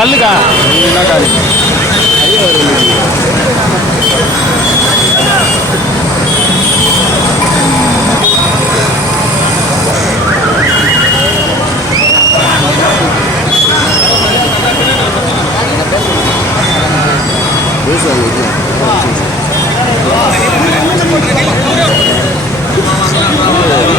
தள்ளுக்கா?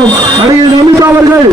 வருகிறோம் நடிகர் அவர்கள்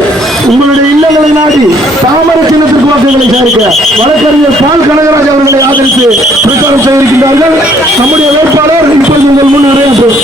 உங்களுடைய இல்லங்களை நாடி தாமர சின்னத்திற்கு வாக்குகளை சேர்க்க வழக்கறிஞர் பால் கனகராஜ் அவர்களை ஆதரித்து பிரச்சாரம் செய்திருக்கின்றார்கள். நம்முடைய வேட்பாளர் இப்பொழுது உங்கள் முன் உரையாற்றும்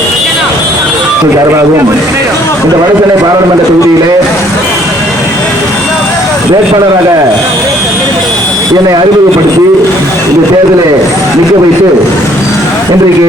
இந்த வடசென்னை பாராளுமன்ற தொகுதியிலே வேட்பாளராக என்னை அறிமுகப்படுத்தி இந்த தேர்தலை நிற்க வைத்து இன்றைக்கு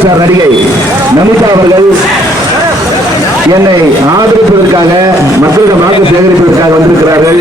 சூப்பர் ஸ்டார் நடிகை நமிதா அவர்கள் என்னை ஆதரிப்பதற்காக மக்களிடம் வாக்கு சேகரிப்பதற்காக வந்திருக்கிறார்கள்.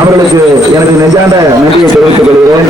அவர்களுக்கு எனக்கு நெஞ்சாண்ட நன்றியை தெரிவித்துக் கொள்கிறேன்.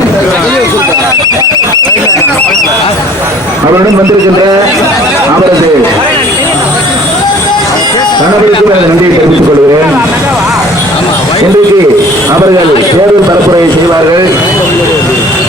அவருடன் வந்திருக்கின்ற அவரது கணவருக்கு நன்றியை தெரிவித்துக் கொள்கிறேன். இன்றைக்கு அவர்கள் தேர்தல் பரப்புரையை செய்வார்கள்.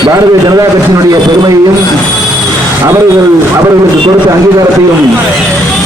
பாரதிய ஜனதா கட்சியினுடைய பெருமையையும் அவர்கள் அவர்களுக்கு கொடுத்த அங்கீகாரத்தையும்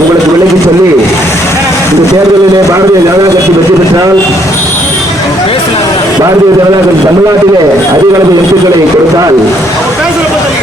உங்களுக்கு விலகி சொல்லி இந்த தேர்தலிலே பாரதிய ஜனதா கட்சி வெற்றி பெற்றால் பாரதிய ஜனதா கட்சி தமிழ்நாட்டிலே அதிக அளவு கொடுத்தால்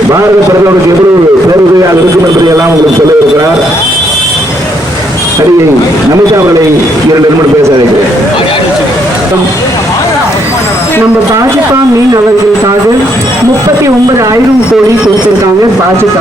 பாரத பிரதமருக்கு எவ்வளவு பேருதவியாக இருக்கும் என்பதை எல்லாம் உங்களுக்கு சொல்ல இருக்கிறார். நடிகை நமிதா அவர்களை இரண்டு நிமிடம் பேச அழைக்கிறேன் நம்ம பாஜக மீன் அவர்களுக்காக முப்பத்தி ஒன்பது ஆயிரம் கோடி கொடுத்துருக்காங்க பாஜக.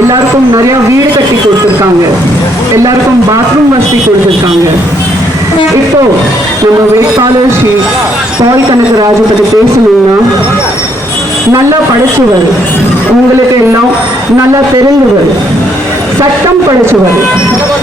எல்லாருக்கும் நிறைய வீடு கட்டி கொடுத்துருக்காங்க. எல்லாருக்கும் பாத்ரூம் வசதி கொடுத்துருக்காங்க. இப்போ நம்ம வேட்பாளர் ஸ்ரீ பால் கனகராஜ் பற்றி பேசணும்னா நல்லா படிச்சவர் உங்களுக்கு எல்லாம் நல்லா தெரிஞ்சவர் சட்டம் படிச்சவர்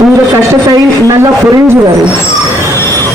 உங்க கஷ்டத்தை நல்லா புரிஞ்சவர்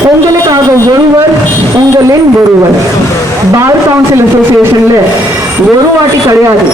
உங்களுக்காக ஒருவர் உங்களின் ஒருவர். பார் கவுன்சில் அசோசியேஷன்ல ஒரு வாட்டி கிடையாது.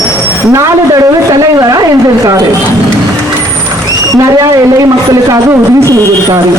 நாலு தடவை தலைவரா இருந்திருக்காரு. நிறைய இலை மக்களுக்காக உதவி செய்திருக்காரு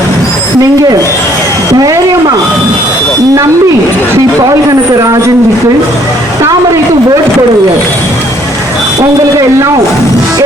நீங்க தைரியமா நம்பி ஸ்ரீ பால் கணக்கு ராஜன்ஜிக்கு தாமரைக்கு ஓட் போடுங்க. உங்களுக்கு எல்லாம்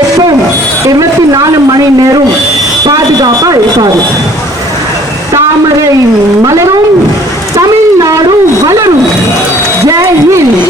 எப்பவும் இருபத்தி நாலு மணி நேரம் பாதுகாப்பா இருக்காரு தாமரை மலரும் தமிழ்நாடு வளரும். ஜெய் ஹிந்த்.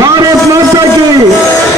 பாரத் மாதாக்கு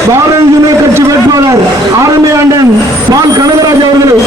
பாரதிய ஜனதா கட்சி வேட்பாளர் ஆரம்பி ஆண்டன் பால் கனகராஜ் அவர்கள்.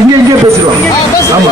இங்க இங்கே பேசுறோம் ஆமா.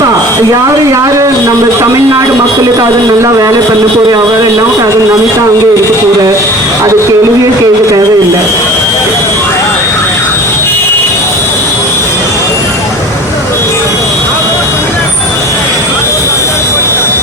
கண்டிப்பா. யாரு யாரு? நம்ம தமிழ்நாடு மக்களுக்காக நல்லா வேலை பண்ண போற அவர் எல்லாம் அது நமிதா அங்கே இருக்க போற. அது கேள்வியே கேள்வி தேவையில்லை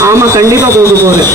ஆமா கண்டிப்பா போக போறேன்.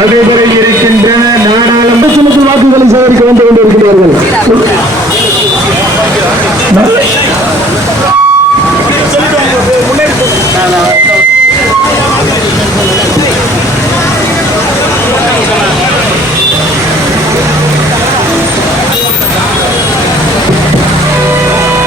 நடைபெற இருக்கின்ற நாடாளுமன்ற சின்னத்தில் வாக்குகளை சேகரிக்க வந்து கொண்டிருக்கிறார்கள்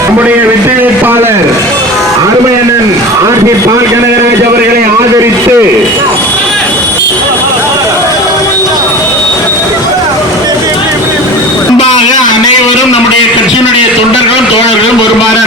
நம்முடைய வெற்றி வேட்பாளர் அருமையண்ணன் ஆர் பி பால் கனகராஜ் அவர்களை ஆதரித்து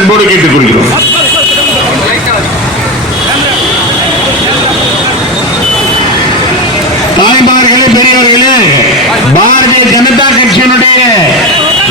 அன்போடு கேட்டுக் கொள்கிறோம் தாய்மார்களே பெரியவர்களே பாரதிய ஜனதா கட்சியினுடைய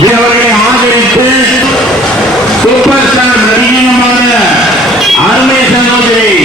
இவர்களை ஆதரித்து சூப்பர் ஸ்டார் நடிகையுமான அருமை சகோதரி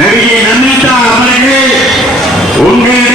நடிகை நமிதா அவர்கள் உங்கள்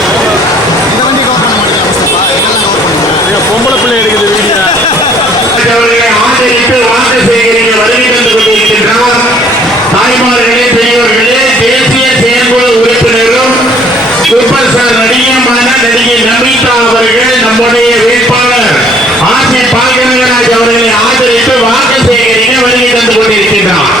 না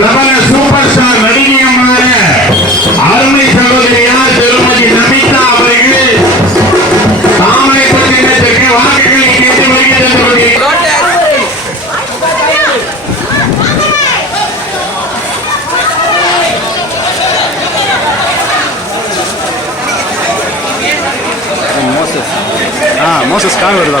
கார் வருதா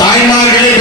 தாய்மார்களே